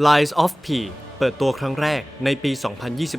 Lies of P เปิดตัวครั้งแรกในปี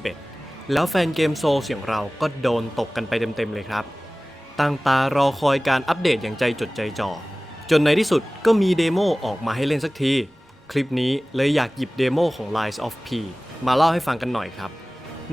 2021 แล้วแฟนเกมโซลอย่างเราก็โดนตกกันไปเต็มๆเลยครับ ตั้งตารอคอยการอัปเดตอย่างใจจดใจจ่อ จนในที่สุดก็มีเดโมออกมาให้เล่นสักที คลิปนี้เลยอยากหยิบเดโมของ Lies of P มาเล่าให้ฟังกันหน่อยครับ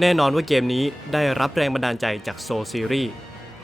แน่นอนว่าเกมนี้ได้รับแรงบันดาลใจจาก Soul Series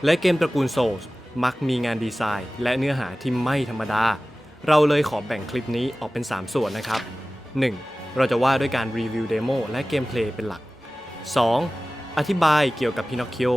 และเกมตระกูล Souls มักมีงานดีไซน์ และเนื้อหาที่ไม่ธรรมดา เราเลยขอแบ่งคลิปนี้ออกเป็น 3 ส่วนนะครับ 1. เราจะว่าด้วยการรีวิวเดโมและเกมเพลย์เป็นหลัก 2. อธิบายเกี่ยวกับพินอคคิโอ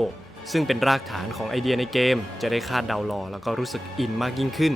ซึ่งเป็นรากฐานของไอเดียในเกม จะได้คาดเดารอแล้วก็รู้สึกอินมากยิ่งขึ้น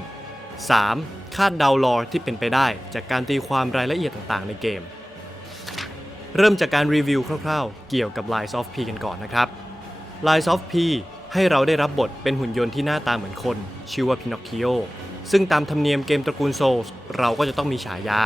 3. คาดเดารอที่เป็นไปได้จากการตีความรายละเอียดต่างๆ ในเกม เริ่มจากการรีวิวคร่าวๆ เกี่ยวกับ Lies of P กันก่อนนะครับ Lies of P ให้เราได้รับบทเป็นหุ่นยนต์ที่หน้าตาเหมือนคน ชื่อว่าพินอคคิโอซึ่งตามธรรมเนียมเกมตระกูล Souls เราก็จะต้องมีฉายา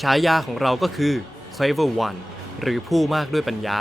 ฉายาของเราก็คือ Clever One หรือผู้มากด้วยปัญญา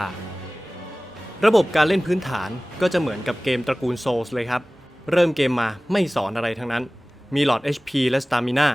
ระบบการเล่นพื้นฐานก็จะเหมือนกับเกมตระกูล Souls เลยครับ เริ่มเกมมาไม่สอนอะไรทั้งนั้น มีหลอด HP และ Stamina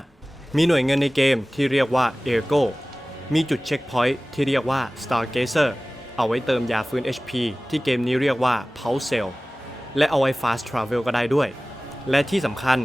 มีหน่วยเงินในเกมที่เรียกว่า Ergo มีจุดเช็คพอยต์ที่เรียกว่า Stargazer เอาไว้เติมยาฟื้น HP ที่เกมนี้เรียกว่า Pulse Cell และเอาไว้ Fast Travel ก็ได้ด้วย และที่สำคัญ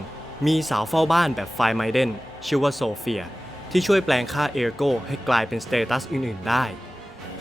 มีสาวเฝ้าบ้านแบบไฟไมเดนชื่อว่าโซเฟีย ที่ช่วยแปลงค่าเอ r โกให้กลายเป็นสเตตัสอื่นๆ ได้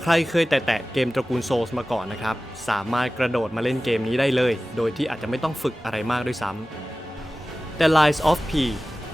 ใครเคยแตะเกมตระกูลโซลส์มาก่อนนะครับ สามารถกระโดดมาเล่นเกมนี้ได้เลย โดยที่อาจจะไม่ต้องฝึกอะไรมากด้วยซ้ำแต่ Lies of P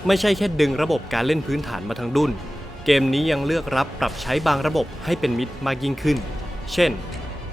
ไม่ใช่แค่ดึงระบบการเล่นพื้นฐานมาทั้งดุนเกมนี้ยังเลือกรับปรับใช้บางระบบให้เป็นมิตรมากยิ่งขึ้น เช่น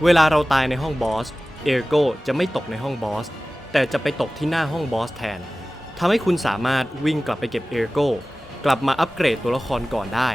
เวลาเราตายในห้องบอส เอ r โกจะไม่ตกในห้องบอส แต่จะไปตกที่หน้าห้องบอสแทนทำให้คุณสามารถวิ่งกลับไปเก็บเอ r โก กลับมาอัปเกรดตัวละครก่อนได้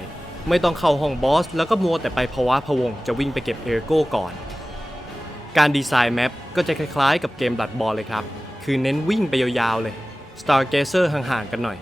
ไม่ต้องเข้าห้องบอส แล้วก็มัวแต่ไปภาวะพะวงจะวิ่งไปเก็บเอ r โก้ก่อน การดีไซน์แมปก็จะคล้ายๆ กับเกมบลัดบอลเลยครับ คือเน้นวิ่งไปยาวๆเลย Stargazer ห่างๆกันหน่อย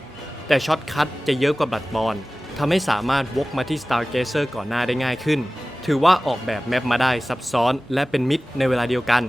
แต่ช็อตคัทจะเยอะกว่าบลัดบอลทำให้สามารถวกมาที่ Stargazer ก่อนหน้าได้ง่ายขึ้น ถือว่าออกแบบแมปมาได้ซับซ้อนและเป็นมิตรในเวลาเดียวกัน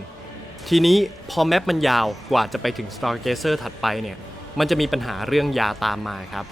ทีนี้พอแมปมันยาวกว่าจะไปถึง Stargazer ถัดไปเนี่ย มันจะมีปัญหาเรื่องยาตามมาครับ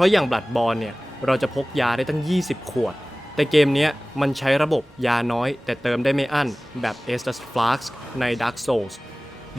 ราะอย่างบลัดบอลเนี่ยเราจะพกยาได้ตั้ง 20 ขวด แต่เกมนี้มันใช้ระบบยาน้อย แต่เติมได้ไม่อั้น แบบ Estus Flask ใน Dark Souls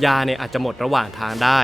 ยาเนี่ยอาจจะหมดระหว่างทางได้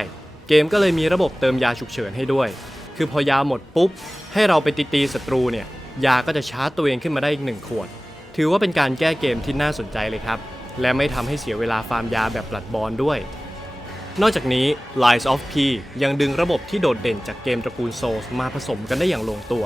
เกมก็เลยมีระบบเติมยาฉุกเฉินให้ด้วย คือพอยาหมดปุ๊บ ให้เราไปตีตีศัตรูเนี่ยยาก็จะชาร์จตัวเองขึ้นมาได้อีกหนึ่งขวด ถือว่าเป็นการแก้เกมที่น่าสนใจเลยครับ และไม่ทำให้เสียเวลาฟาร์มยาแบบบลัดบอลด้วย นอกจากนี้ Lies of P ยังดึงระบบที่โดดเด่นจากเกมตระกูล Souls มาผสมกันได้อย่างลงตัว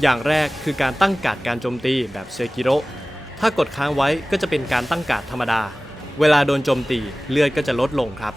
อย่างแรกคือการตั้งการ์ดการโจมตีแบบเซกิโรถ้ากดค้างไว้ก็จะเป็นการตั้งการ์ดธรรมดา เวลาโดนโจมตีเลือดก็จะลดลงครับ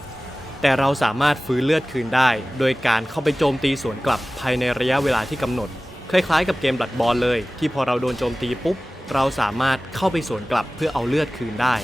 แต่เราสามารถฟื้นเลือดคืนได้ โดยการเข้าไปโจมตีสวนกลับภายในระยะเวลาที่กำหนด คล้ายๆ กับเกมบลัดบอลเลย ที่พอเราโดนโจมตีปุ๊บเราสามารถเข้าไปสวนกลับเพื่อเอาเลือดคืนได้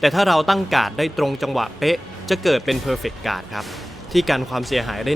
แต่ถ้าเราตั้งการ์ดได้ตรงจังหวะเป๊ะ จะเกิดเป็น perfect guard ครับ ที่กันความเสียหายได้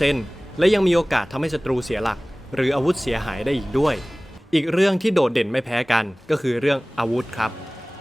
100%และยังมีโอกาสทำให้ศัตรูเสียหลัก หรืออาวุธเสียหายได้อีกด้วย อีกเรื่องที่โดดเด่นไม่แพ้กันก็คือเรื่องอาวุธครับ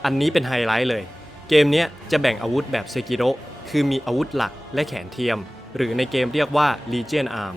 อันนี้เป็นไฮไลท์เลย เกมนี้จะแบ่งอาวุธแบบเซกิโรคือมีอาวุธหลักและแขนเทียม หรือในเกมเรียกว่า Legion Arm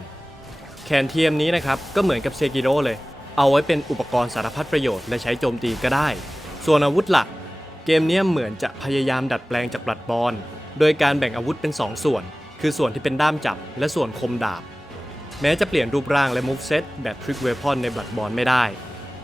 แขนเทียมนี้นะครับก็เหมือนกับเซกิโรเลย เอาไว้เป็นอุปกรณ์สารพัดประโยชน์และใช้โจมตีก็ได้ ส่วนอาวุธหลัก เกมนี้เหมือนจะพยายามดัดแปลงจากบลัดบอล โดยการแบ่งอาวุธเป็น 2 ส่วน คือส่วนที่เป็นด้ามจับ และส่วนคมดาบ แม้จะเปลี่ยนรูปร่างและ moveset แบบ Trick Weapon ในบลัดบอลไม่ได้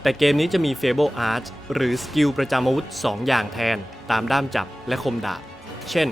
แต่เกมนี้จะมี Fable Art หรือสกิลประจำอาวุธ 2 อย่างแทน ตามด้ามจับและคมดาบ เช่น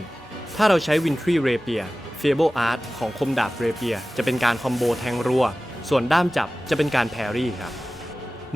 ถ้าเราใช้ Wintry Rapier Fable Art ของคมดาบ Rapier จะเป็นการคอมโบแทงรัว ส่วนด้ามจับจะเป็นการแพรี่ครับ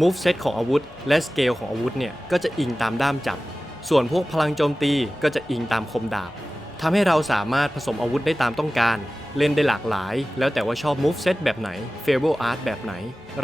moveset ของอาวุธ และสเกลของอาวุธเนี่ยก็จะอิงตามด้ามจับ ส่วนพวกพลังโจมตีก็จะอิงตามคมดาบ ทำให้เราสามารถผสมอาวุธได้ตามต้องการ เล่นได้หลากหลาย แล้วแต่ว่าชอบ move set แบบไหน Fable Art แบบไหน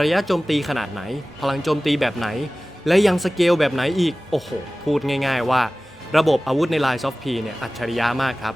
ระยะโจมตีขนาดไหน พลังโจมตีแบบไหน และยังสเกลแบบไหนอีก โอ้โห พูดง่าย ๆ ว่า ระบบอาวุธใน Lies of P เนี่ยอัจฉริยะมากครับ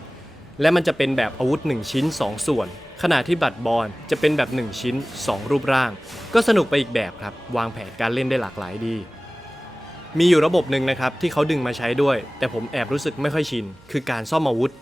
และมันจะเป็นแบบอาวุธ 1 ชิ้น 2 ส่วน ขณะที่บัตรบอลจะเป็นแบบ 1 ชิ้น 2 รูปร่าง ก็สนุกไปอีกแบบครับ วางแผนการเล่นได้หลากหลายดี มีอยู่ระบบหนึ่งนะครับที่เขาดึงมาใช้ด้วย แต่ผมแอบรู้สึกไม่ค่อยชิน คือการซ่อมอาวุธ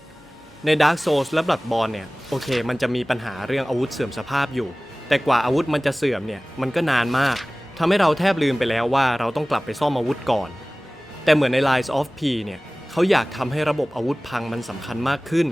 ใน Dark Souls และ Bloodborne เนี่ยโอเค มันจะมีปัญหาเรื่องอาวุธเสื่อมสภาพอยู่ แต่กว่าอาวุธมันจะเสื่อมเนี่ยมันก็นานมากทำให้เราแทบลืมไปแล้วว่าเราต้องกลับไปซ่อมอาวุธก่อน แต่เหมือนใน Lies of P เนี่ยเขาอยากทำให้ระบบอาวุธพังมันสำคัญมากขึ้น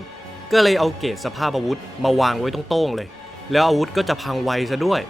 ก็เลยเอาเกรดสภาพอาวุธมาวางไว้ตรงๆเลย แล้วอาวุธก็จะพังไวซะด้วย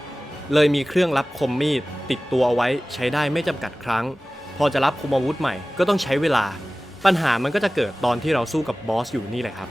เลยมีเครื่องรับคมมีดติดตัวเอาไว้ใช้ได้ไม่จำกัดครั้ง พอจะรับคมอาวุธใหม่ก็ต้องใช้เวลา ปัญหามันก็จะเกิดตอนที่เราสู้กับบอสอยู่นี่แหละครับ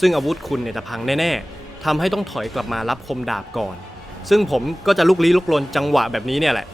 ซึ่งอาวุธคุณเนี่ยจะพังแน่ๆทำให้ต้องถอยกลับมารับคมดาบก่อน ซึ่งผมก็จะลุกลี้ลุกลนจังหวะแบบนี้เนี่ยแหละ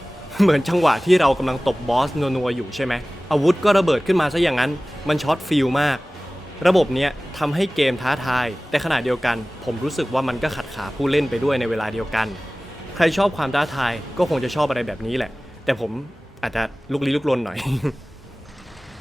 เหมือนจังหวะที่เรากำลังตบบอสนัวๆอยู่ใช่ไหมอาวุธก็ระเบิดขึ้นมาซะอย่างนั้น มันช็อตฟิลมาก ระบบเนี้ยทำให้เกมท้าทาย แต่ขณะเดียวกัน ผมรู้สึกว่ามันก็ขัดขาผู้เล่นไปด้วยในเวลาเดียวกัน ใครชอบความท้าทายก็คงจะชอบอะไรแบบนี้แหละ แต่ผม อาจจะลุกลี้ลุกลนหน่อย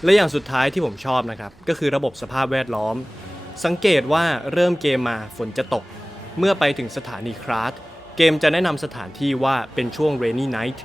และอย่างสุดท้ายที่ผมชอบนะครับ ก็คือระบบสภาพแวดล้อม สังเกตว่าเริ่มเกมมาฝนจะตก เมื่อไปถึงสถานีคราสเกมจะแนะนำสถานที่ว่าเป็นช่วง rainy night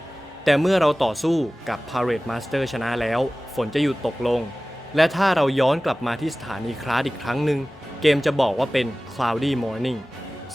แต่เมื่อเราต่อสู้กับ Parade Master ชนะแล้ว ฝนจะหยุดตกลง และถ้าเราย้อนกลับมาที่สถานีคราสอีกครั้งหนึ่งเกมจะบอกว่าเป็น cloudy morning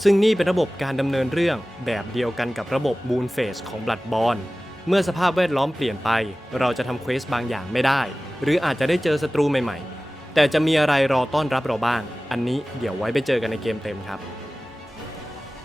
ซึ่งนี่เป็นระบบการดำเนินเรื่องแบบเดียวกันกับระบบ Moon Phase ของ Bloodborne เมื่อสภาพแวดล้อมเปลี่ยนไป เราจะทำเควสบางอย่างไม่ได้ หรืออาจจะได้เจอศัตรูใหม่ๆ แต่จะมีอะไรรอต้อนรับเราบ้าง อันนี้เดี๋ยวไว้ไปเจอกันในเกมเต็มครับ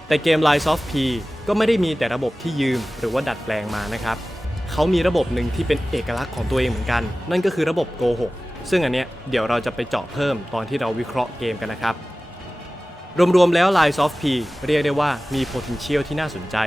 แต่เกม Lies of P ก็ไม่ได้มีแต่ระบบที่ยืมหรือว่าดัดแปลงมานะครับ เขามีระบบหนึ่งที่เป็นเอกลักษณ์ของตัวเองเหมือนกัน นั่นก็คือระบบโกหกซึ่งอันเนี้ยเดี๋ยวเราจะไปเจาะเพิ่มตอนที่เราวิเคราะห์เกมกันนะครับ รวมๆแล้ว Lies of P เรียกได้ว่ามี potential ที่น่าสนใจ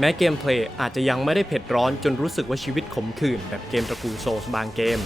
แม้เกมเพลย์อาจจะยังไม่ได้เผ็ดร้อนจนรู้สึกว่าชีวิตขมขื่นแบบเกมตระกูลโซลบางเกม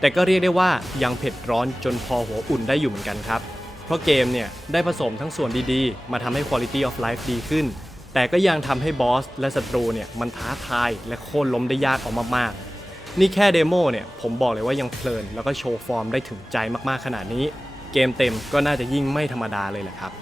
แต่ก็เรียกได้ว่ายังเผ็ดร้อนจนพอหัวอุ่นได้อยู่เหมือนกันครับ เพราะเกมเนี่ยได้ผสมทั้งส่วนดีๆ มาทำให้ quality of life ดีขึ้น แต่ก็ยังทำให้บอสและศัตรูเนี่ยมันท้าทายและโค่นล้มได้ยากออกมากๆ นี่แค่เดโมเนี่ยผมบอกเลยว่ายังเพลิน แล้วก็โชว์ฟอร์มได้ถึงใจมากๆขนาดนี้ เกมเต็มก็น่าจะยิ่งไม่ธรรมดาเลยแหละครับ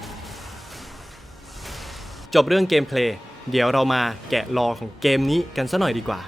จบเรื่องเกมเพลย์ เดี๋ยวเรามาแกะรอของเกมนี้กันซะหน่อยดีกว่า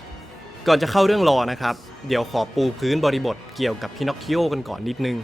ก่อนจะเข้าเรื่องรอนะครับ เดี๋ยวขอปูพื้นบริบทเกี่ยวกับพินอคคิโอกันก่อนนิดนึง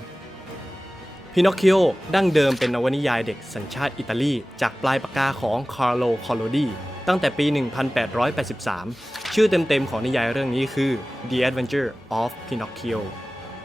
พินอคคิโอดั้งเดิมเป็นนวนิยายเด็กสัญชาติอิตาลีจากปลายปากกาของคาร์โล คอลโลดีตั้งแต่ปี 1883 ชื่อเต็มๆของนิยายเรื่องนี้คือ The Adventure of Pinocchio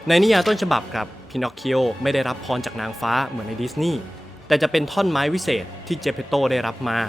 ในนิยายต้นฉบับครับพินอคคิโอไม่ได้รับพรจากนางฟ้าเหมือนในดิสนีย์แต่จะเป็นท่อนไม้วิเศษที่เจเปโตได้รับมา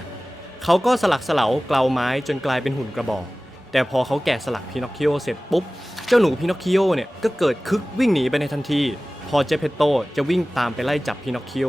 เขาก็สลักสลาเกลาไม้จนกลายเป็นหุ่นกระบอก แต่พอเขาแกะสลักพินอคคิโอเสร็จปุ๊บ เจ้าหนูพินอคคิโอเนี่ยก็เกิดคึกวิ่งหนีไปในทันที พอเจเปโตจะวิ่งตามไปไล่จับพินอคคิโอ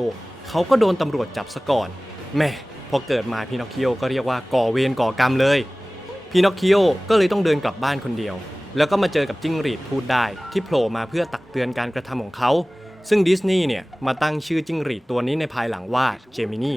เขาก็โดนตำรวจจับซะก่อนแม่พอเกิดมาพินอคคิโอก็เรียกว่าก่อเวรก่อกรรมเลยพินอคคิโอก็เลยต้องเดินกลับบ้านคนเดียว แล้วก็มาเจอกับจิ้งหรีดพูดได้ที่โผล่มาเพื่อตักเตือนการกระทำของเขา ซึ่งดิสนีย์เนี่ยมาตั้งชื่อจิ้งหรีดตัวนี้ในภายหลังว่าเจมินี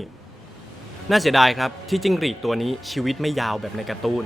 น่าเสียดายครับที่จิ้งหรีดตัวนี้ชีวิตไม่ยาวแบบในการ์ตูน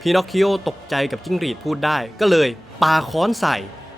พีนอคคิโอตกใจกับจิ้งหรีดพูดได้ ก็เลยปาค้อนใส่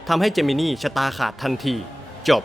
ทำให้เจมินี่ชะตาขาดทันที จบ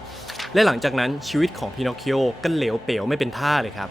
และหลังจากนั้นชีวิตของพีนอคคิโอก็เหลวเป๋วไม่เป็นท่าเลยครับ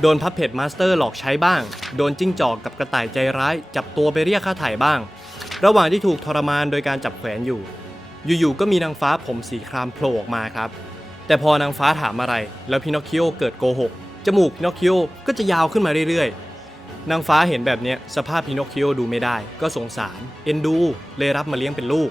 โดนพับเพจมาสเตอร์หลอกใช้บ้าง โดนจิ้งจอกกับกระต่ายใจร้าย จับตัวไปเรียกค่าถ่ายบ้าง ระหว่างที่ถูกทรมานโดยการจับแขวนอยู่ อยู่ๆก็มีนางฟ้าผมสีครามโผล่ออกมาครับแต่พอนางฟ้าถามอะไร แล้วพินอคคิโอเกิดโกหก จมูกพินอคคิโอก็จะยาวขึ้นมาเรื่อยๆ นางฟ้าเห็นแบบนี้สภาพพินอคคิโอดูไม่ได้ ก็สงสาร เอ็นดูเลยรับมาเลี้ยงเป็นลูก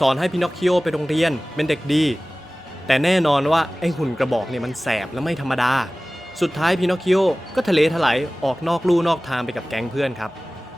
สอนให้พินอคคิโอไปโรงเรียนเป็นเด็กดี แต่แน่นอนว่าไอ้หุ่นกระบอกเนี่ยมันแสบและไม่ธรรมดา สุดท้ายพินอคคิโอก็ทะเลถลายออกนอกลู่นอกทางไปกับแก๊งเพื่อนครับ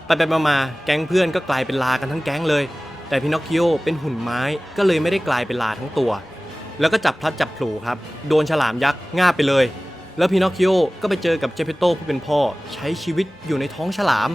ไปไปมามาแก๊งเพื่อนก็กลายเป็นลากันทั้งแก๊งเลย แต่พินอคคิโอเป็นหุ่นไม้ก็เลยไม่ได้กลายเป็นลาทั้งตัว แล้วก็จับพลัดจับผลูครับ โดนฉลามยักษ์ง่าไปเลย แล้วพินอคคิโอก็ไปเจอกับเจเปโตผู้เป็นพ่อใช้ชีวิตอยู่ในท้องฉลาม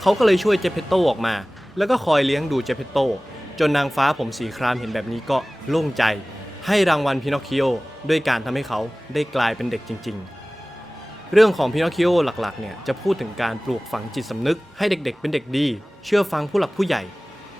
เขาก็เลยช่วยเจเปโตออกมา แล้วก็คอยเลี้ยงดูเจเปโตจนนางฟ้าผมสีครามเห็นแบบนี้ก็โล่งใจ ให้รางวัลพินอคคิโอด้วยการทำให้เขาได้กลายเป็นเด็กจริง ๆ เรื่องของพินอคคิโอหลักๆเนี่ยจะพูดถึงการปลูกฝังจิตสำนึก ให้เด็กๆ เป็นเด็กดี เชื่อฟังผู้หลักผู้ใหญ่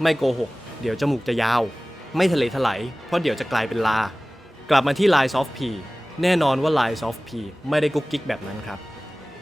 ไม่โกหก เดี๋ยวจมูกจะยาว ไม่ทะเลถลายเพราะเดี๋ยวจะกลายเป็นลา กลับมาที่ Lies of P แน่นอนว่า Lies of P ไม่ได้กุ๊กกิ๊กแบบนั้นครับ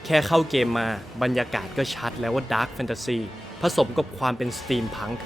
แค่เข้าเกมมาบรรยากาศก็ชัดแล้วว่า Dark Fantasy ผสมกับความเป็น Steampunk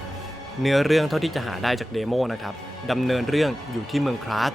เนื้อเรื่องเท่าที่จะหาได้จากเดโมนะครับดำเนินเรื่องอยู่ที่เมืองคราส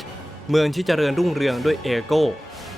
เมืองที่เจริญรุ่งเรืองด้วยเอโก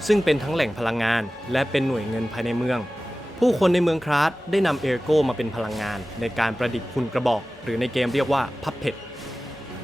ซึ่งเป็นทั้งแหล่งพลังงาน และเป็นหน่วยเงินภายในเมือง ผู้คนในเมืองคราสได้นำเอโกมาเป็นพลังงาน ในการประดิษฐ์หุ่นกระบอก หรือในเกมเรียกว่าพับเพ t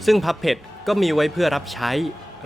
ซึ่งพับเพ t ก็มีไว้เพื่อรับใช้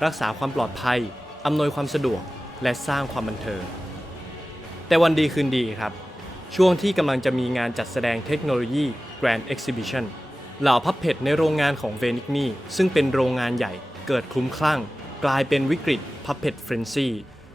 รักษาความปลอดภัย อำนวยความสะดวกและสร้างความบันเทิง แต่วันดีคืนดีครับ ช่วงที่กำลังจะมีงานจัดแสดงเทคโนโลยี Grand Exhibition เหล่าพับเพจในโรงงานของเวนิกนี่ซึ่งเป็นโรงงานใหญ่เกิดคลุ้มคลั่ง กลายเป็นวิกฤตพับเพจเฟรนซี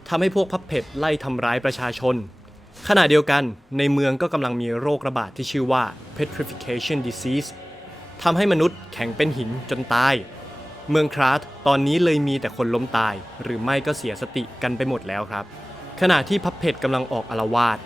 ทำให้พวกพับเพจไล่ทำร้ายประชาชน ขณะเดียวกันในเมืองก็กำลังมีโรคระบาดที่ชื่อว่า petrification disease ทำให้มนุษย์แข็งเป็นหินจนตาย เมืองคราสตอนนี้เลยมีแต่คนล้มตาย หรือไม่ก็เสียสติกันไปหมดแล้วครับ ขณะที่พับเพจกำลังออกอาละวาด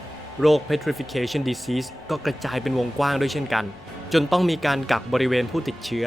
โรค petrification disease ก็กระจายเป็นวงกว้างด้วยเช่นกัน จนต้องมีการกักบริเวณผู้ติดเชื้อ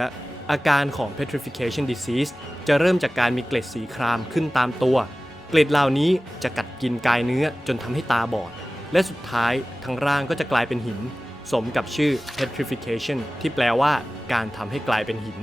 อาการของ petrification disease จะเริ่มจากการมีเกล็ดสีครามขึ้นตามตัว เกล็ดเหล่านี้จะกัดกินกายเนื้อจนทำให้ตาบอด และสุดท้ายทั้งร่างก็จะกลายเป็นหิน สมกับชื่อ petrification ที่แปลว่า การทำให้กลายเป็นหิน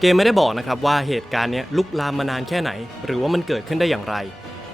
เกมไม่ได้บอกนะครับว่าเหตุการณ์นี้ลุกลามมานานแค่ไหน หรือว่ามันเกิดขึ้นได้อย่างไร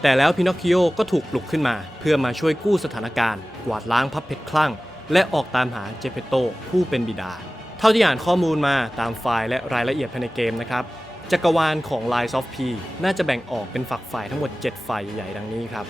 แต่แล้วพินอคคิโอก็ถูกปลุกขึ้นมา เพื่อมาช่วยกู้สถานการณ์ กวาดล้างพับเพชรคลั่ง และออกตามหาเจเปโตผู้เป็นบิดา เท่าที่อ่านข้อมูลมาตามไฟล์และรายละเอียดภายในเกมนะครับจักรวาลของ Lies of P น่าจะแบ่งออกเป็นฝักฝ่ายทั้งหมด 7 ฝ่ายใหญ่ๆดังนี้ครับ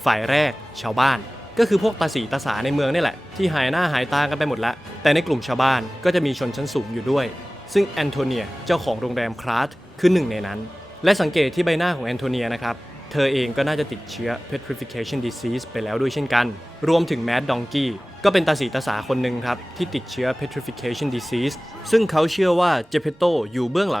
ฝ่ายแรกชาวบ้าน ก็คือพวกตาสีตาสาในเมืองนี่แหละ ที่หายหน้าหายตากันไปหมดแล้ว แต่ในกลุ่มชาวบ้านก็จะมีชนชั้นสูงอยู่ด้วย ซึ่งแอนโทเนียเจ้าของโรงแรมคลาสคือหนึ่งในนั้น และสังเกตที่ใบหน้าของแอนโทเนียนะครับ เธอเองก็น่าจะติดเชื้อ petrification disease ไปแล้วด้วยเช่นกัน รวมถึงแมดดองกี้ก็เป็นตาสีตาสาคนหนึ่งครับ ที่ติดเชื้อ petrification disease ซึ่งเขาเชื่อว่าเจเปโตอยู่เบื้องหลั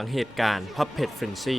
งเหตุการณ์ puppet frenzy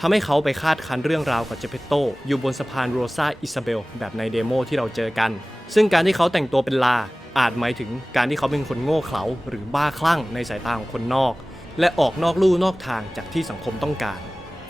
ทำให้เขาไปคาดคันเรื่องราวกับเจเปโตอยู่บนสะพานโรซาอิซาเบลแบบในเดโมที่เราเจอกัน ซึ่งการที่เขาแต่งตัวเป็นลา อาจหมายถึงการที่เขาเป็นคนโง่เขลาหรือบ้าคลั่งในสายตาของคนนอก และออกนอกลู่นอกทางจากที่สังคมต้องการ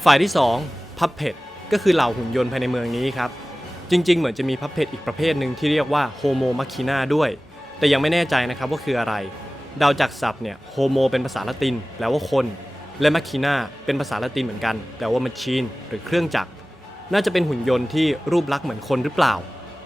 ฝ่ายที่2พับเพ t ก็คือเหล่าหุ่นยนต์ภายในเมืองนี้ครับ จริง ๆ เหมือนจะมีพับเพ t อีกประเภทหนึ่งที่เรียกว่าโฮโมมาคินาด้วย แต่ยังไม่แน่ใจนะครับว่าคืออะไรดาวจากศัพท์เนี่ยโฮโมเป็นภาษาละตินแปลว่าคน และมาคินาเป็นภาษาละตินเหมือนกันแปลว่ามาชีนหรือเครื่องจักรน่าจะเป็นหุ่นยนต์ที่รูปลักษณ์เหมือนคนหรือเปล่า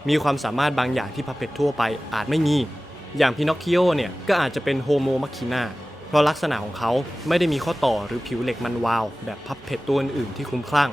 มีความสามารถบางอย่างที่พับเพ t ทั่วไปอาจไม่มี อย่างพินอคคิโอเนี่ยก็อาจจะเป็นโฮโมมาคินาเพราะลักษณะของเขาไม่ได้มีข้อต่อหรือผิวเหล็กมันวาว แบบพับเพ t ตัวอื่นๆที่คลุ้มคลั่ง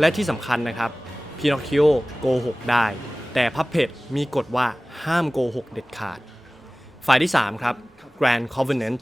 และที่สำคัญนะครับพินอคคิโอโกหกได้ แต่พับเพ t มีกฎว่าห้ามโกหกเด็ดขาด ฝ่ายที่ 3 ครับ Grand Covenant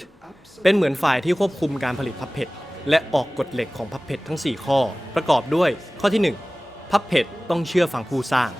เป็นเหมือนฝ่ายที่ควบคุมการผลิตพับเพ t และออกกฎเหล็กของพับเพ t ทั้ง 4 ข้อ ประกอบด้วยข้อที่ 1พับเพ t ต้องเชื่อฟังผู้สร้าง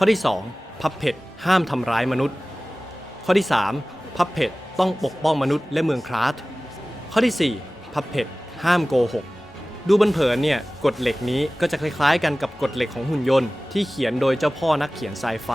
ข้อที่ 2 พับเพ t ห้ามทำร้ายมนุษย์ ข้อที่ 3 พับเพ t ต้องปกป้องมนุษย์และเมืองคราสข้อที่ 4 พับเพ t ห้ามโกหก ดูบันเผินเนี่ยกฎเหล็กนี้ก็จะคล้ายๆ กันกับกฎเหล็กของหุ่นยนต์ ที่เขียนโดยเจ้าพ่อนักเขียนไซไฟ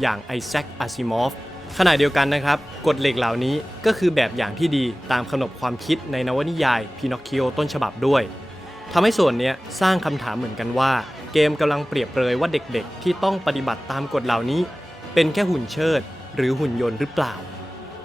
อย่างไอแซคอาซิมอฟขณะเดียวกันนะครับกฎเหล็กเหล่านี้ก็คือแบบอย่างที่ดีตามขนบความคิดในนวนิยายพินอคคิโอต้นฉบับด้วยทำให้ส่วนนี้สร้างคำถามเหมือนกันว่า เกมกำลังเปรียบเปรยว่าเด็กๆ ที่ต้องปฏิบัติตามกฎเหล่านี้ เป็นแค่หุ่นเชิด หรือหุ่นยนต์หรือเปล่า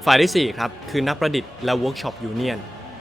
ฝ่ายที่ 4 ครับ คือนักประดิษฐ์และเวิร์กช็อปยูเนียน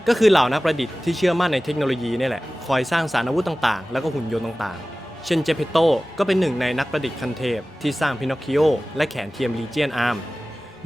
ก็คือเหล่านักประดิษฐ์ที่เชื่อมั่นในเทคโนโลยีนี่แหละ คอยสร้างสารอาวุธต่างๆ แล้วก็หุ่นยนต์ต่างๆ เช่นเจเปโตก็เป็นหนึ่งในนักประดิษฐ์คันเทพ ที่สร้างพินอคคิโอและแขนเทียมลีเจียนอาร์ม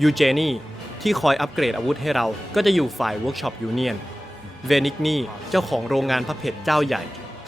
ยูเจนี่ที่คอยอัปเกรดอาวุธให้เรา ก็จะอยู่ฝ่ายเวิร์กช็อปยูเนียน เวนิกนี่เจ้าของโรงงานพับเพชรเจ้าใหญ่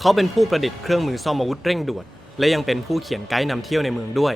เขาเป็นผู้ประดิษฐ์เครื่องมือซ่อมอาวุธเร่งด่วน และยังเป็นผู้เขียนไกด์นำเที่ยวในเมืองด้วย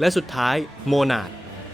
และสุดท้ายโมนาด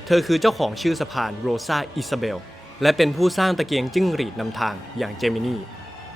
เธอคือเจ้าของชื่อสะพานโรซาอิซาเบล และเป็นผู้สร้างตะเกียงจิ้งหรีดนำทางอย่างเจมินี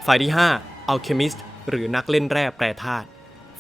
ฝ่ายที่5อัลเคมิสต์หรือนักเล่นแร่แปรธาตุ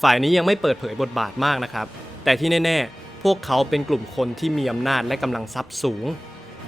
ฝ่ายนี้ยังไม่เปิดเผยบทบาทมากนะครับ แต่ที่แน่ๆ พวกเขาเป็นกลุ่มคนที่มีอำนาจและกำลังทรัพย์สูง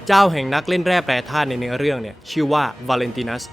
เจ้าแห่งนักเล่นแร่แปรธาตุในเนื้อเรื่องเนี่ยชื่อว่าวาเลนตินัส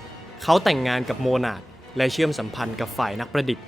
เขาแต่งงานกับโมนาด และเชื่อมสัมพันธ์กับฝ่ายนักประดิษฐ์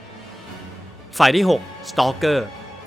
ฝ่ายที่ 6 Stalker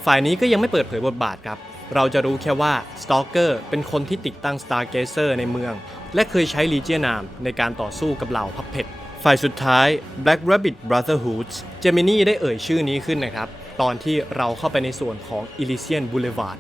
ฝ่ายนี้ก็ยังไม่เปิดเผยบทบาทครับ เราจะรู้แค่ว่า Stalker เป็นคนที่ติดตั้ง Stargazer ในเมือง และเคยใช้ Legion Arm ในการต่อสู้กับเหล่าพับเพ t ฝ่ายสุดท้าย Black Rabbit Brotherhood Gemini ได้เอ่ยชื่อนี้ขึ้นนะครับ ตอนที่เราเข้าไปในส่วนของ Elysian Boulevard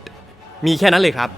มีแค่นั้นเลยครับ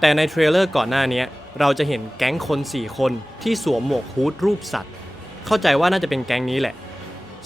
แต่ในเทรลเลอร์ก่อนหน้านี้เราจะเห็นแก๊งคน 4 คนที่สวมหมวกฮูดรูปสัตว์ เข้าใจว่าน่าจะเป็นแก๊งนี้แหละ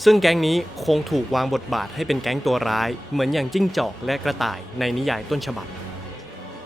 ซึ่งแก๊งนี้คงถูกวางบทบาทให้เป็นแก๊งตัวร้าย เหมือนอย่างจิ้งจอกและกระต่ายในนิยายต้นฉบับ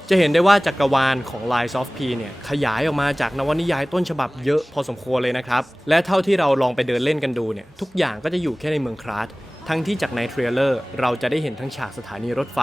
จะเห็นได้ว่าจักรวาลของ Lies of P เนี่ยขยายออกมาจากนวนิยายต้นฉบับเยอะพอสมควรเลยนะครับ และเท่าที่เราลองไปเดินเล่นกันดูเนี่ยทุกอย่างก็จะอยู่แค่ในเมืองคราสทั้งที่จากในเทรลเลอร์เราจะได้เห็นทั้งฉากสถานีรถไฟ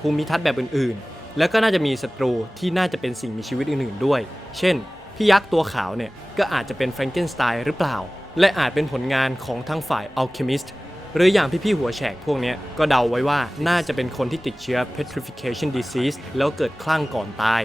ภูมิทัศน์แบบอื่น ๆ แล้วก็น่าจะมีศัตรูที่น่าจะเป็นสิ่งมีชีวิตอื่น ๆ ด้วย เช่น พี่ยักษ์ตัวขาวเนี่ยก็อาจจะเป็นแฟรงเกนสไตน์หรือเปล่า และอาจเป็นผลงานของทางฝ่ายอัลเคมิสต์หรืออย่างพี่ๆหัวแฉกพวกนี้ก็เดาไว้ว่าน่าจะเป็นคนที่ติดเชื้อ petrification disease แล้วเกิดคลั่งก่อนตาย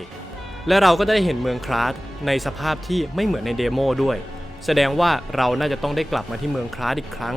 และเราก็ได้เห็นเมืองคราสในสภาพที่ไม่เหมือนในเดโมด้วย แสดงว่าเราน่าจะต้องได้กลับมาที่เมืองคราสอีกครั้ง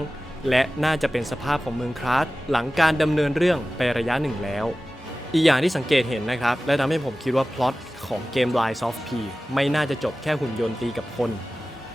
และน่าจะเป็นสภาพของเมืองคราสหลังการดำเนินเรื่องไประยะหนึ่งแล้ว อีกอย่างที่สังเกตเห็นนะครับ และทำให้ผมคิดว่าพล็อตของเกม Lies of P ไม่น่าจะจบแค่หุ่นยนต์ตีกับคน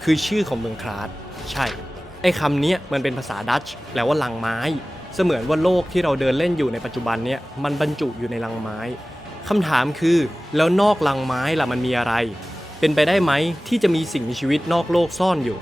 คือชื่อของเมืองคราสใช่ ไอ้คำนี้มันเป็นภาษาดัตช์แปลว่าลังไม้ เสมือนว่าโลกที่เราเดินเล่นอยู่ในปัจจุบันเนี้ยมันบรรจุอยู่ในลังไม้คำถามคือแล้วนอกลังไม้ล่ะมันมีอะไร เป็นไปได้ไหมที่จะมีสิ่งมีชีวิตนอกโลกซ่อนอยู่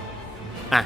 อะ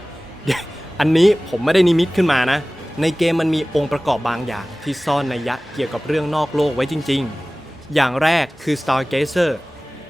อันนี้ผมไม่ได้นิมิตขึ้นมานะ ในเกมมันมีองค์ประกอบบางอย่างที่ซ่อนนัยยะเกี่ยวกับเรื่องนอกโลกไว้จริง ๆ อย่างแรกคือ Stargazer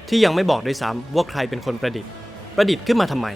ที่ยังไม่บอกด้วยซ้ำว่าใครเป็นคนประดิษฐ์ ประดิษฐ์ขึ้นมาทำไม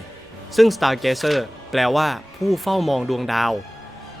ซึ่ง Stargazer แปลว่าผู้เฝ้ามองดวงดาว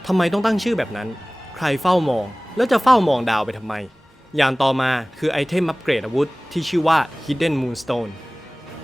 ทำไมต้องตั้งชื่อแบบนั้น ใครเฝ้ามอง แล้วจะเฝ้ามองดาวไปทำไม อย่างต่อมาคือไอเทมอัปเกรดอาวุธที่ชื่อว่า Hidden Moonstone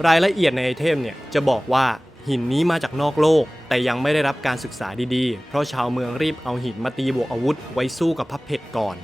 รายละเอียดในไอเทมเนี่ยจะบอกว่า หินนี้มาจากนอกโลก แต่ยังไม่ได้รับการศึกษาดีๆ เพราะชาวเมืองรีบเอาหินมาตีบวกอาวุธไว้สู้กับพับเพชรก่อน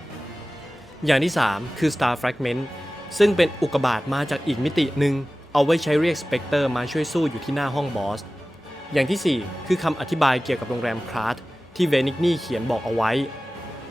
อย่างที่ 3 คือ Star Fragment ซึ่งเป็นอุกกาบาตมาจากอีกมิติหนึ่งเอาไว้ใช้เรียกสเปกเตอร์มาช่วยสู้อยู่ที่หน้าห้องบอส อย่างที่ 4 คือคำอธิบายเกี่ยวกับโรงแรมคราสที่เวนิกนี่เขียนบอกเอาไว้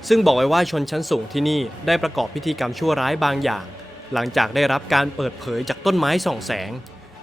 ซึ่งบอกไว้ว่าชนชั้นสูงที่นี่ได้ประกอบพิธีกรรมชั่วร้ายบางอย่าง หลังจากได้รับการเปิดเผยจากต้นไม้ส่องแสง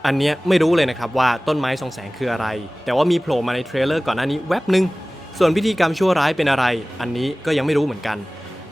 อันเนี้ยไม่รู้เลยนะครับว่าต้นไม้ส่องแสงคืออะไร แต่ว่ามีโผล่มาในเทรลเลอร์ก่อนหน้านี้แวบหนึ่งส่วนพิธีกรรมชั่วร้ายเป็นอะไร อันนี้ก็ยังไม่รู้เหมือนกัน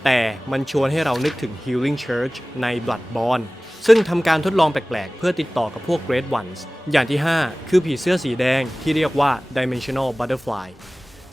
แต่มันชวนให้เรานึกถึง Healing Church ใน Bloodborne ซึ่งทำการทดลองแปลกๆ เพื่อติดต่อกับพวก Great Ones อย่างที่ 5 คือผีเสื้อสีแดงที่เรียกว่า Dimensional Butterfly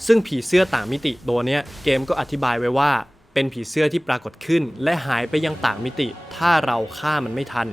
ซึ่งผีเสื้อต่างมิติตัวเนี้ยเกมก็อธิบายไว้ว่า เป็นผีเสื้อที่ปรากฏขึ้น และหายไปยังต่างมิติ ถ้าเราฆ่ามันไม่ทัน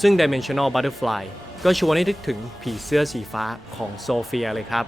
ซึ่ง Dimensional Butterfly ก็ชวนให้นึกถึงผีเสื้อสีฟ้าของโซเฟียเลยครับ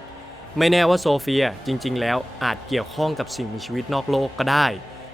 ไม่แน่ว่าโซเฟียจริง ๆ แล้วอาจเกี่ยวข้องกับสิ่งมีชีวิตนอกโลกก็ได้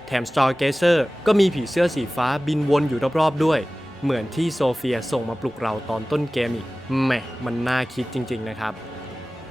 แถม Stargazer ก็มีผีเสื้อสีฟ้าบินวนอยู่รอบๆด้วย เหมือนที่โซเฟียส่งมาปลุกเราตอนต้นเกมอีกแหมมันน่าคิดจริง ๆ นะครับ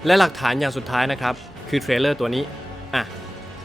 และหลักฐานอย่างสุดท้ายนะครับ คือเทรลเลอร์ตัวนี้อะ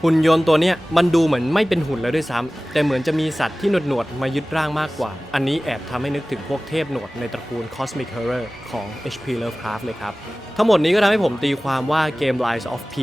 หุ่นยนต์ตัวเนี้ยมันดูเหมือนไม่เป็นหุ่นแล้วด้วยซ้ำแต่เหมือนจะมีสัตว์ที่หนวดหนวดมายึดร่างมากกว่า อันนี้แอบทำให้นึกถึงพวกเทพหนวดในตระกูล Cosmic Horror ของ HP Lovecraft เลยครับ ทั้งหมดนี้ก็ทำให้ผมตีความว่าเกม Lies of P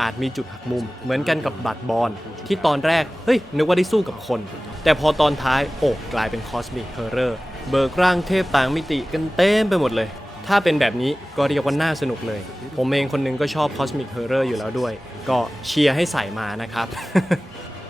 อาจมีจุดหักมุม เหมือนกันกับบัตบอลที่ตอนแรก เฮ้ย นึกว่าได้สู้กับคน แต่พอตอนท้ายโอ้กลายเป็น Cosmic Horror เบิกร่างเทพต่างมิติกันเต็มไปหมดเลย ถ้าเป็นแบบนี้ก็เรียกว่าน่าสนุกเลย ผมเองคนนึงก็ชอบ Cosmic Horror อยู่แล้วด้วย ก็เชียร์ให้ใส่มานะครับ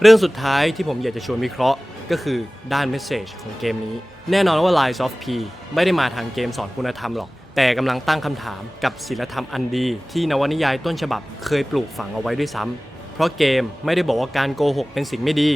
เรื่องสุดท้ายที่ผมอยากจะชวนวิเคราะห์ ก็คือด้านเมสเซจของเกมนี้ แน่นอนว่า Lies of P ไม่ได้มาทางเกมสอนคุณธรรมหรอก แต่กำลังตั้งคำถามกับศีลธรรมอันดี ที่นวนิยายต้นฉบับเคยปลูกฝังเอาไว้ด้วยซ้ำเพราะเกมไม่ได้บอกว่าการโกหกเป็นสิ่งไม่ดี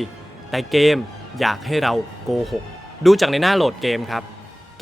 แต่เกมอยากให้เราโกหกดูจากในหน้าโหลดเกมครับ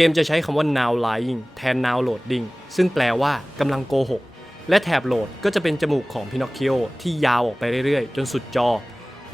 กมจะใช้คำว่า now lying แทน now loading ซึ่งแปลว่ากำลังโกหก และแถบโหลดก็จะเป็นจมูกของพินอคคิโอที่ยาวออกไปเรื่อยๆ จนสุดจอ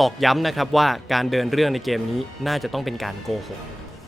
ตอกย้ำนะครับว่าการเดินเรื่องในเกมนี้น่าจะต้องเป็นการโกหก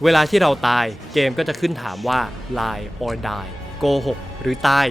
เวลาที่เราตายเกมก็จะขึ้นถามว่า lie or die โกหกหรือตาย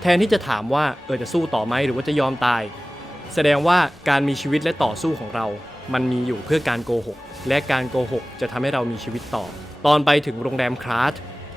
แทนที่จะถามว่าเออจะสู้ต่อไหมหรือว่าจะยอมตาย แสดงว่าการมีชีวิตและต่อสู้ของเรา มันมีอยู่เพื่อการโกหก และการโกหกจะทำให้เรามีชีวิตต่อ ตอนไปถึงโรงแรมคลาส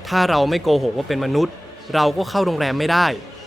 ถ้าเราไม่โกหกว่าเป็นมนุษย์ เราก็เข้าโรงแรมไม่ได้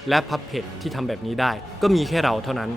และพับเพจที่ทำแบบนี้ได้ ก็มีแค่เราเท่านั้น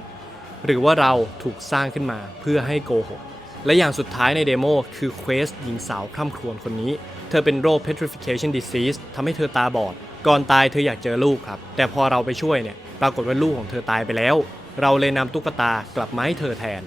หรือว่าเราถูกสร้างขึ้นมาเพื่อให้โกหก และอย่างสุดท้ายในเดโมคือเควสหญิงสาวคร่ำครวญคนนี้ เธอเป็นโรค petrification disease ทำให้เธอตาบอด ก่อนตายเธออยากเจอลูกครับ แต่พอเราไปช่วยเนี่ย ปรากฏว่าลูกของเธอตายไปแล้ว เราเลยนำตุ๊กตากลับมาให้เธอแทน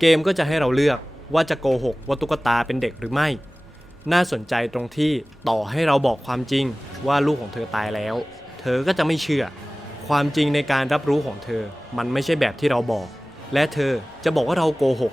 เกมก็จะให้เราเลือกว่าจะโกหกว่าตุ๊กตาเป็นเด็กหรือไม่ น่าสนใจตรงที่ต่อให้เราบอกความจริงว่าลูกของเธอตายแล้ว เธอก็จะไม่เชื่อ ความจริงในการรับรู้ของเธอมันไม่ใช่แบบที่เราบอก และเธอจะบอกว่าเราโกหก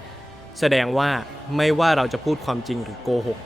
แสดงว่าไม่ว่าเราจะพูดความจริงหรือโกหก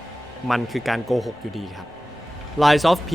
มันคือการโกหกอยู่ดีครับ Lies of P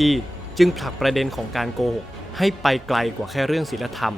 จึงผลักประเด็นของการโกหกให้ไปไกลกว่าแค่เรื่องศีลธรรม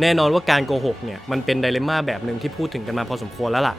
แน่นอนว่าการโกหกเนี่ยมันเป็นไดเลม่าแบบหนึ่งที่พูดถึงกันมาพอสมควรแล้วล่ะ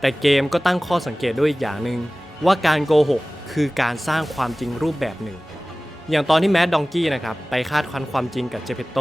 แต่เกมก็ตั้งข้อสังเกตด้วยอีกอย่างหนึ่งว่าการโกหกคือการสร้างความจริงรูปแบบหนึ่ง อย่างตอนที่แมดดองกี้นะครับไปคาดคันความจริงกับเจเปโต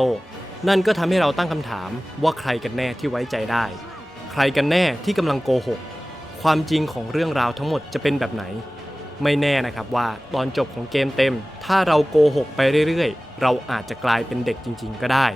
นั่นก็ทำให้เราตั้งคำถามว่าใครกันแน่ที่ไว้ใจได้ ใครกันแน่ที่กำลังโกหก ความจริงของเรื่องราวทั้งหมดจะเป็นแบบไหน ไม่แน่นะครับว่าตอนจบของเกมเต็ม ถ้าเราโกหกไปเรื่อยๆ เราอาจจะกลายเป็นเด็กจริง ๆ ก็ได้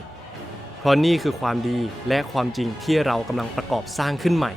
เพราะนี่คือความดีและความจริงที่เรากำลังประกอบสร้างขึ้นใหม่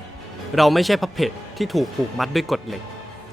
เราไม่ใช่พับเพจที่ถูกผูกมัดด้วยกฎเหล็ก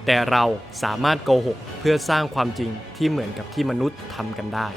แต่เราสามารถโกหกเพื่อสร้างความจริงที่เหมือนกับที่มนุษย์ทำกันได้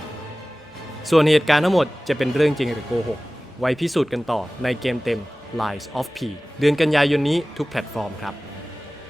ส่วนเหตุการณ์ทั้งหมดจะเป็นเรื่องจริงหรือโกหก ไว้พิสูจน์กันต่อในเกมเต็ม Lies of P เดือนกันยายนนี้ทุกแพลตฟอร์มครับ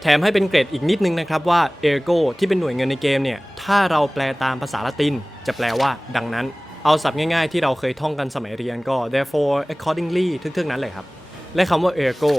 แถมให้เป็นเกรดอีกนิดนึงนะครับว่า ergo ที่เป็นหน่วยเงินในเกมเนี่ย ถ้าเราแปลตามภาษาละติน จะแปลว่า ดังนั้น เอาศัพท์ง่ายๆ ที่เราเคยท่องกันสมัยเรียนก็ therefore accordingly ทึกๆนั้นเลยครับ และคำว่า ergo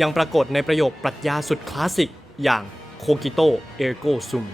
ยังปรากฏในประโยคปรัชญาสุดคลาสสิกอย่าง cogito ergo sum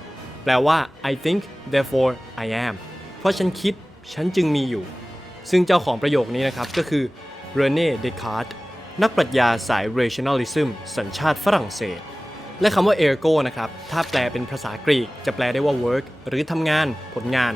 แปลว่า I think therefore I am เพราะฉันคิดฉันจึงมีอยู่ ซึ่งเจ้าของประโยคนี้นะครับก็คือ René Descartes นักปรัชญาสาย rationalism สัญชาติฝรั่งเศส และคำว่า ergo นะครับ ถ้าแปลเป็นภาษากรีกจะแปลได้ว่า work หรือทำงาน ผลงาน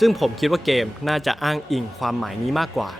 ซึ่งผมคิดว่าเกมน่าจะอ้างอิงความหมายนี้มากกว่า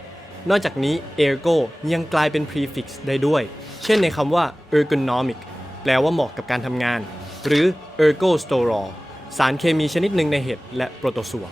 นอกจากนี้ ergo ยังกลายเป็น prefix ได้ด้วย เช่นในคำว่า ergonomic แปลว่าเหมาะกับการทำงาน หรือ ergosterol สารเคมีชนิดหนึ่งในเห็ดและโปรโตซัว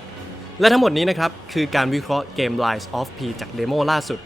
และทั้งหมดนี้นะครับ คือการวิเคราะห์เกม Lies of P จากเดโมล่าสุด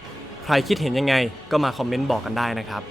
ใครคิดเห็นยังไงก็มาคอมเมนต์บอกกันได้นะครับ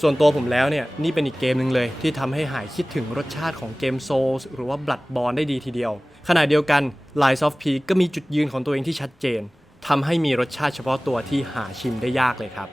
ส่วนตัวผมแล้วเนี่ย นี่เป็นอีกเกมหนึ่งเลยที่ทำให้หายคิดถึงรสชาติของเกม Souls หรือว่า Bloodborne ได้ดีทีเดียว ขณะเดียวกัน Lies of P ก็มีจุดยืนของตัวเองที่ชัดเจนทำให้มีรสชาติเฉพาะตัวที่หาชิมได้ยากเลยครับ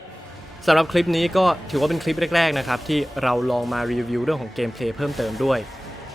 สำหรับคลิปนี้ก็ถือว่าเป็นคลิปแรกๆนะครับที่เราลองมารีวิวเรื่องของเกมเพลย์เพิ่มเติมด้วย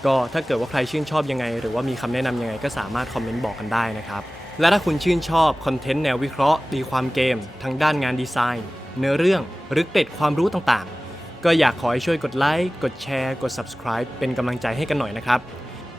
ก็ถ้าเกิดว่าใครชื่นชอบยังไง หรือว่ามีคำแนะนำยังไงก็สามารถคอมเมนต์บอกกันได้นะครับและถ้าคุณชื่นชอบคอนเทนต์แนววิเคราะห์ตีความเกมทั้งด้านงานดีไซน์ เนื้อเรื่องหรือเกร็ดความรู้ต่างๆ ก็อยากขอให้ช่วยกดไลค์กดแชร์ กด subscribe เป็นกำลังใจให้กันหน่อยนะครับ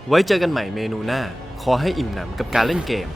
ไว้เจอกันใหม่เมนูหน้า ขอให้อิ่มหนำกับการเล่นเกม